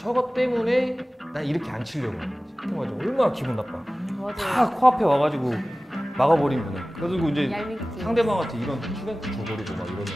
저것 때문에 난 이렇게 안 치려고 하는 거지. 맞아. 얼마나 기분 나빠. 맞아요. 다 코앞에 와가지고 막아버리면은 그래가지고 이제 얄밉게. 상대방한테 이런 투뱅크 줘버리고 막 이러면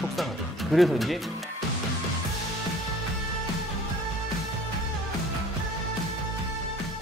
속상하죠. 그래서 이제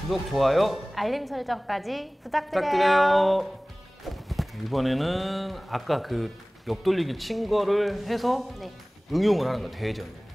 구독, 좋아요 알림 설정까지 부탁드려요. 부탁드려요. 이번에는 아까 그 옆돌리기 친 거를 해서 네. 응용을 하는 거 대회전.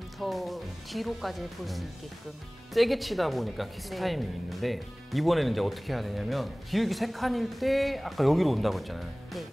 음, 더 뒤로까지 볼수 있게끔. 세게 치다 보니까 키스 네. 타이밍이 있는데 이번에는 이제 어떻게 해야 되냐면 기울기 세 칸일 때 아까 여기로 온다고 했잖아요. 네.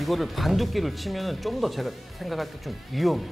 이거를 반 두께를 치면은 좀더 제가 생각할 때 좀 위험해.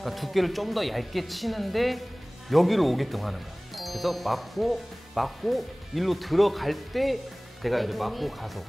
그러니까 어, 두께를 좀 더 얇게 치는데 여기로 오게끔 하는 거야. 그래서 어. 맞고 맞고 일로 들어갈 때 내가 이제 맞고 가서 어.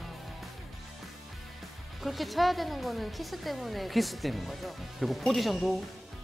그렇게 쳐야 되는 거는 키스 때문에 키스 때문에. 거죠. 그리고 포지션도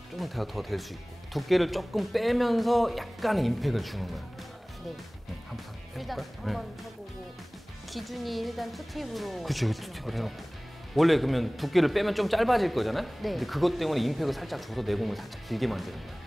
조금 더 될 수 있고 두께를 조금 빼면서 약간의 임팩을 주는 거야. 네. 응, 한번 일단? 한번 쳐보고 기준이 일단 two tip으로. 그치, 치는 two tip을. 해놓고. 원래 그러면 두께를 빼면 좀 짧아질 거잖아? 네. 근데 그것 때문에 임팩을 살짝 줘서 내공을 살짝 길게 만드는 거야. 네.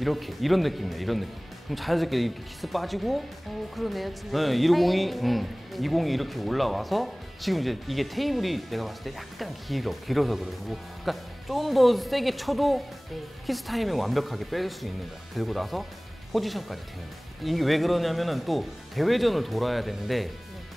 이렇게, 이런 느낌이야, 이런 느낌. 그럼 자연스럽게 이렇게 키스 빠지고, 오 그러네요, 진짜. 네, 좀 150이, 타이밍이- 음, 네. 20이 이렇게 올라와서 지금 이제 이게 테이블이 내가 봤을 때 약간 길어, 길어서 그러고. 그러니까 좀 더 세게 쳐도 네. 키스 타이밍 완벽하게 뺄 수 있는 거야. 그리고 나서 포지션까지 되는 거야. 이게 왜 그러냐면은 또 대회전을 돌아야 되는데 네.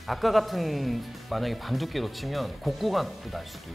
아까 같은 만약에 반 두께로 치면 곡구가 또 날 수도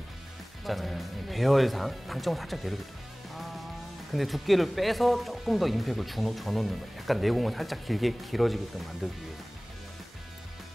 있잖아요. 맞아요. 네. 배열상 당점을 살짝 돼. 아. 근데 두께를 빼서 조금 더 임팩을 줘, 놓- 줘놓는 거야. 약간 내공을 살짝 길게 길어지게끔 만들기 위해서.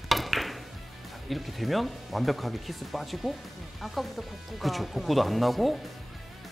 자, 이렇게 되면 완벽하게 키스 빠지고, 음, 아까보다 곡구가. 그렇죠. 좀 곡구도 안. 나고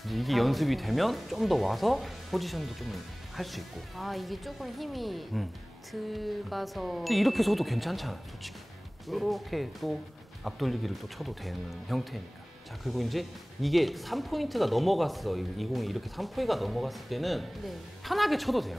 이제 이게 아. 연습이 되면 좀 더 와서 포지션도 좀 할 수 있고. 아 이게 조금 힘이 음. 들어가서. 근데 이렇게 서도 괜찮잖아, 솔직히. 이렇게 또 앞돌리기를 또 쳐도 되는 형태니까. 자, 그리고 이제 이게 3포인트가 넘어갔어. 이 20이 이렇게 3포인트가 넘어갔을 때는 네. 편하게 쳐도 돼요.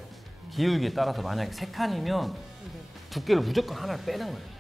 기울기에 따라서 만약에 세 칸이면 네. 두께를 무조건 하나를 빼는 거예요.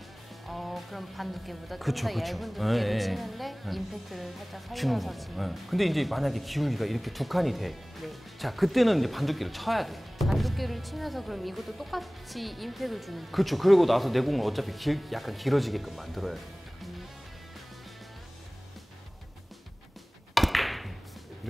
어 그럼 반 두께보다 그쵸, 좀더 그쵸. 얇은 두께를 예, 예. 치는데 예. 임팩트를 살짝 살려서. 치는. 예. 근데 이제 만약에 기울기가 이렇게 두 칸이 돼. 네. 자, 그때는 이제 반 두께를 쳐야 돼. 반 두께를 치면서 그럼 이것도 똑같이 임팩을 주는. 거예요? 그렇죠. 그리고 나서 내 공을 어차피 길, 약간 길어지게끔 만들어야 돼.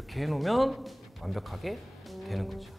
이렇게 해놓으면 완벽하게 되는 거죠.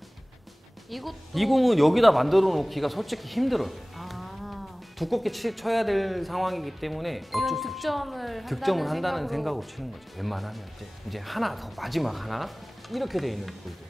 이것도. 이 공은 여기다 만들어 놓기가 솔직히 힘들어요. 아. 두껍게 치, 쳐야 될 상황이기 때문에 어쩔 수 없이 득점을 한다는 득점을 한다는 생각으로. 치는 거죠. 웬만하면 이제, 이제 하나 더 마지막 하나 이렇게 돼 있는 볼들.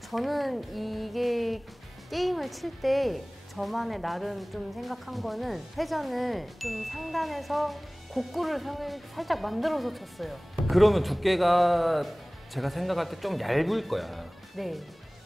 저는 이게 게임을 칠 때 저만의 나름 좀 생각한 거는 회전을 좀 상단에서 곡구를 상- 살짝 만들어서 쳤어요. 그러면 두께가 제가 생각할 때 좀 얇을 거야. 네.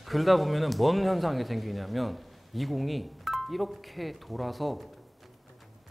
그러다 보면은 뭔 현상이 생기냐면 이 공이 이렇게 돌아서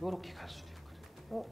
이렇게 갈 수도 있거든요. 어?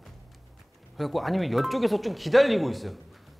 그래갖고 아니면 이쪽에서 좀 기다리고 있어요.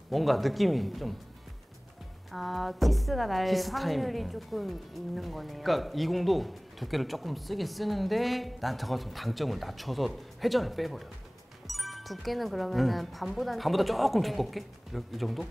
뭔가 느낌이 좀. 아 키스가 날 키스 확률이 타임. 조금 있는 거네요. 그러니까 이 공도 두께를 조금 쓰긴 쓰는데 난 저거 좀 당점을 낮춰서 회전을 빼버려. 두께는 그러면은 반보다 반보다 조금 두껍게 이- 이 정도?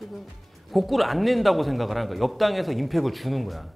지금 곡구를 안 낸다고 생각을 하는 거야. 옆 당에서 임팩을 주는 거야.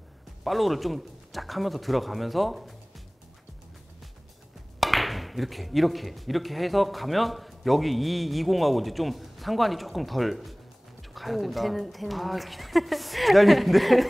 follow를 좀 쫙 하면서 들어가면서 이렇게 이렇게 이렇게 해서 가면 여기 이 이공하고 이제 좀 상관이 조금 덜좀 가야 오, 된다. 되는 되는 아, 기- 기다리는데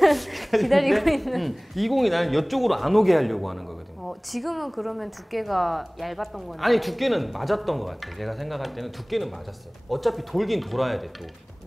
기다리고 있는. 음, 이 공이 나는 이쪽으로 안 오게 하려고 하는 거거든. 어, 지금은 그러면 두께가 얇았던 거네요. 아니 두께는 맞았던 것 같아. 내가 생각할 때는 두께는 맞았어. 어차피 돌긴 돌아야 돼 또.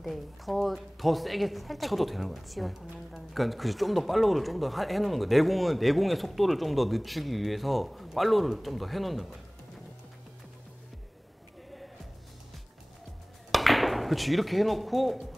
네. 더 더 세게 살짝 쳐도 되는 거야. 지어 네. 박는다는. 그러니까 그좀더 팔로우를 좀 더 해놓는 거. 내공을 내공의 속도를 좀 더 늦추기 위해서 팔로우를 좀 더 해놓는 거야. 그렇지 이렇게 해놓고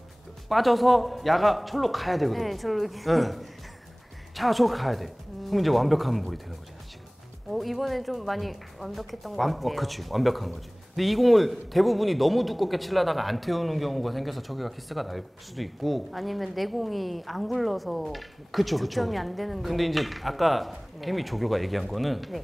빠져서 야가 철로 가야 되거든. 네, 저로 이렇게. 네. 차가 저로 가야 돼. 그럼 이제 완벽한 볼이 되는 거잖아 지금. 어, 이번에 좀 많이 완벽했던 것 완, 같아요. 어, 그렇지 완벽한 거지. 근데 이 공을 대부분이 너무 두껍게 칠라다가 안 태우는 경우가 생겨서 저기가 키스가 날 수도 있고 아니면 내 공이 안 굴러서 그쵸 그쵸 득점이 안 되는. 근데 이제 아까 네. 혜미 조교가 얘기한 거는 네.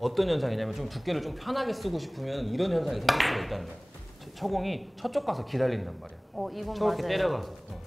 어떤 현상이냐면 좀 두께를 좀 편하게 쓰고 싶으면 이런 현상이 생길 수가 있다는 거야 저- 처공이 저쪽 가서 기다린단 말이야 어 이건 저렇게 맞아요. 때려가서 어.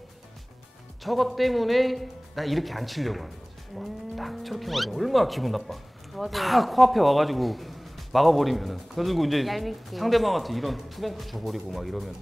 저것 때문에 난 이렇게 안 치려고 하는 거지 음. 딱 저렇게 맞으면 얼마나 기분 나빠 맞아요. 다 코앞에 와가지고 막아버리면은 그래가지고 이제 얄밉게. 상대방한테 이런 투뱅크 줘버리고 막 이러면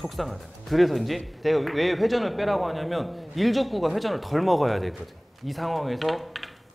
속상하잖아요. 그래서 이제 내가 왜 회전을 빼라고 하냐면 일족구가 회전을 덜 먹어야 되거든. 이 상황에서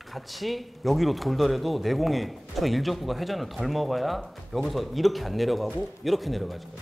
같이 여기로 돌더라도 내공에 저 일족구가 회전을 덜 먹어야 여기서 이렇게 안 내려가고 이렇게 내려가질 거야.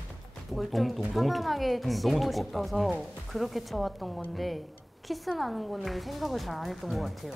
뭘 너무- 좀 너무- 너무 두- 편안하게 응, 치고 너무. 싶어서 그렇게 쳐왔던 건데 키스 나는 거는 생각을 잘 안 했던 응. 것 같아요.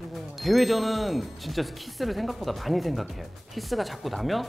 이 공은. 대회전은 진짜 키스를 생각보다 많이 생각해야 돼. 키스가 자꾸 나면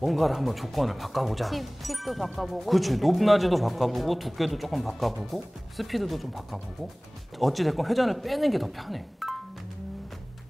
뭔가를 한번 조건을 바꿔보자. 팁, 팁도 바꿔보고 이렇게 높낮이도 좀 바꿔보고 두께도 조금 바꿔보고 스피드도 좀 바꿔보고 어찌 됐건 회전을 빼는 게 더 편해.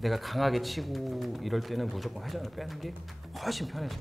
내가 강하게 치고 이럴 때는 무조건 회전을 빼는 게 훨씬 편해져.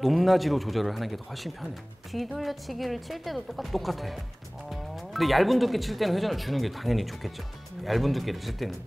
높낮이로 조절을 하는 게 더 훨씬 편해. 뒤돌려치기를 칠 때도 똑같은 똑같아요. 근데 얇은 두께 칠 때는 회전을 주는 게 당연히 좋겠죠. 얇은 두께를 칠 때는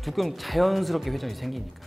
두께는 자연스럽게 회전이 생기니까.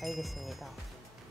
알겠습니다.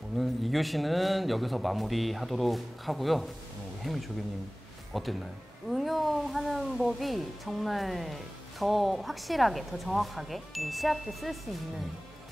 오늘 이 교시는 여기서 마무리하도록 하고요. 어, 혜미 조교님 어땠나요? 응용하는 법이 정말 더 확실하게, 더 정확하게 이 시합 때 쓸 수 있는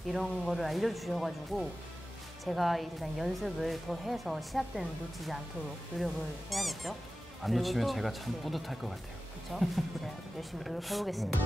이런 거를 알려주셔가지고 제가 일단 연습을 더 해서 시합 때는 놓치지 않도록 노력을 해야겠죠. 안 놓치면 또- 제가 참 네. 뿌듯할 것 같아요. 그렇죠? 제가 열심히 노력해보겠습니다.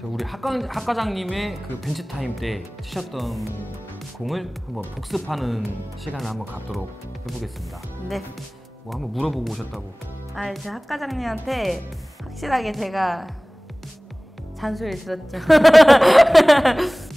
저 우리 학과, 학과장님의 그 벤치 타임 때 치셨던 공을 한번 복습하는 시간을 한번 갖도록 해보겠습니다. 네. 뭐 한번 물어보고 오셨다고. 아, 제 학과장님한테 확실하게 제가 잔소리를 들었죠.